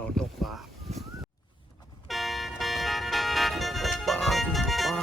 เขาตกปลาตกปลาปลา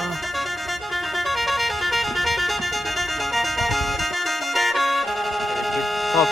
คิดชอบ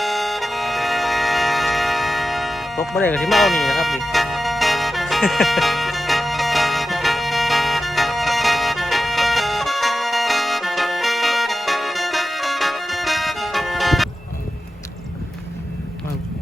ตกมาเลยกับที่เมานี่นะครับนี่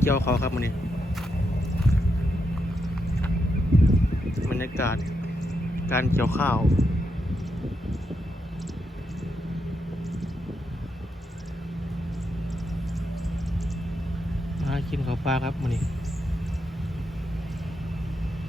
เกี่ยวเขาครับมันนี้ รยากาศการเกี่ยวข้าว มากินข้าวปลาครับมันนี้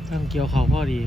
ตั้งเกี่ยวข้าวพอดี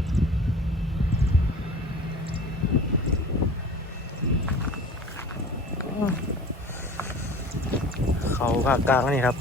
เขาภาคกลางนี่ครับ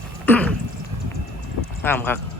งามครับ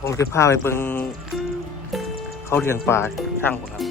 ผมจะพาไปเบิ่งเขาเลี้ยงปลาช่างผมครับ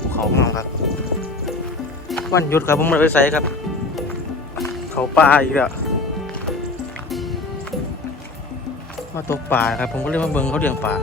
ภูเขางาครับ วันหยุดครับผมมาไปใส่ครับ เขาปลาอีกแล้วมาตกปลาครับ ผมก็เลยมาเบิ่งเขาเลี้ยงปลา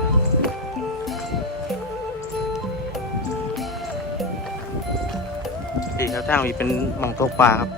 ดีครับทางนี้เป็นหมังตกปลาครับ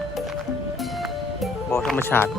บ่อธรรมชาติ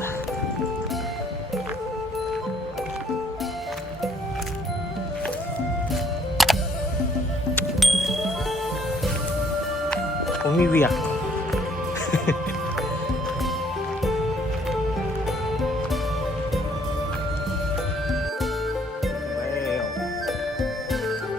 ผมมีเวียก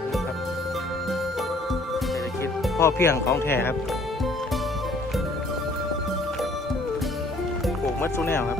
แล้วครับเศรษฐกิจพ่อเพียงของแท้ครับ มัดซุแนวครับ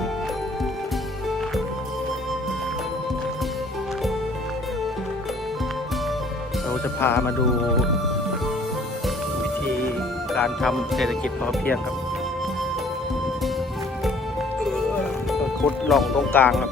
เราจะพามาดู วิธีการทำเศรษฐกิจพอเพียงครับขุดหล่องตรงกลางครับ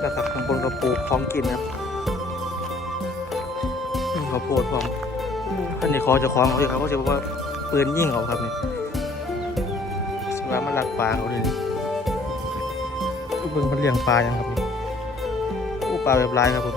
แล้วก็ข้างบนก็ปลูกของกินครับนี่ข้าวโพดพร้อมอันนี้คอจะคล้องเลยครับเขาจะบอกว่าปืนยิงเขาครับเนี่ย ว่ามันลักปลาเขาเลยเบิ่งมันเลี้ยงปลายังครับนี่โอ้ปลาแบบลายครับผม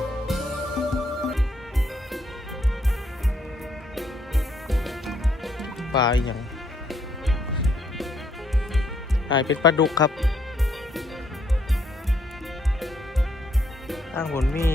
ปลาอย่างอายเป็นปลาดุกครับข้างบนมี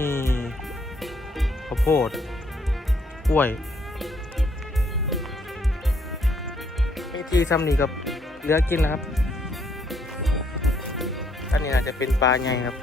ข้าวโพดกล้วยวิธีทำนี่กับ เหลือกินแล้วครับอันนี้อาจจะเป็นปลาใหญ่ครับ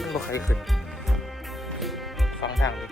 มันบ่ใครขึ้นฟังทางนี้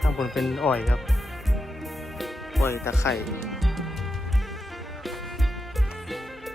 ทางบนเป็นอ้อยครับอ้อยตะไคร่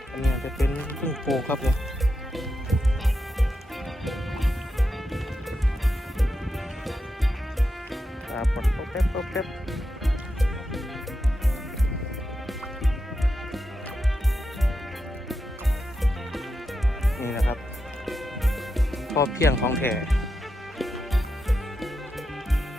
อันนี้อาจจะเป็นพึ่งโปครับเนี่ยครับ ปดโป๊บป๊บโป๊บนี่นะครับ พอเพียงของแท้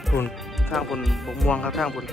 ทุนทางบนบกม่วงครับทางบน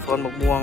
โซนบกม่วง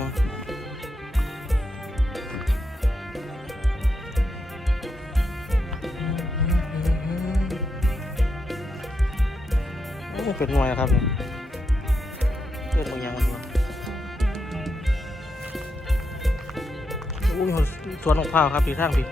เป็นหน่วยนะครับ สวนมะพร้าวครับพี่ทางพี่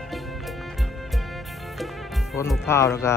สวนมะพร้าวแล้วก็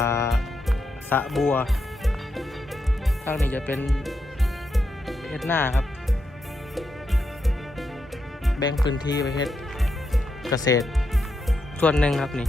สะบัวข้างนี้จะเป็นเฮ็ดหน้าครับ แบ่งพื้นที่ไปเฮ็ดเกษตร ส่วนหนึ่งครับนี่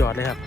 ยอดเลยครับ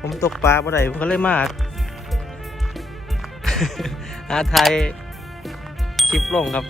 ผมตกปลาบ่ได้ผมก็เลยมาหาไทยคลิปลงครับ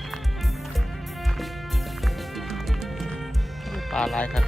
ปลาลายครับ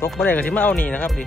ตกบ่ได้ก็สิมาเอานี่นะครับดิ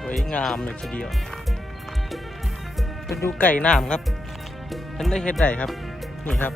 สวยงามเลยทีเดียวเป็นดูไก่น้ำครับันได้เฮ็ดได้ครับ นี่ครับ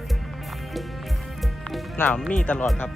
หน้ำมีตลอดครับ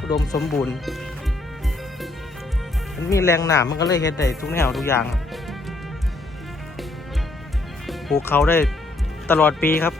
อุดมสมบูรณ์มันมีแรงหนามมันก็เลยเฮ็ดได้ทุกแนวทุกอย่างปลูกเขาได้ตลอดปีครับ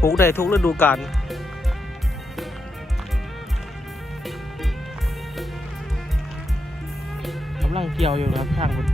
ปลูกได้ทุกฤดูกาลกำลังเกี่ยวอยู่ครับข้างคุณ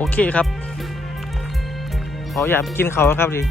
โอเคครับขออยากกินเขาครับดิ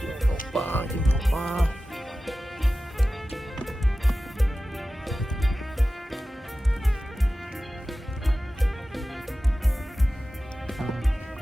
กินข้าวปลากินข้าวปลาอ่า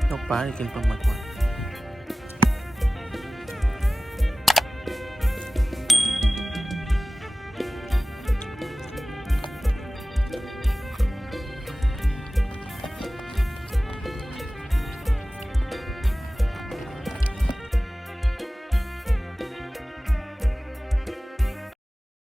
ข้าวปลากินปลาหมึกว่ะ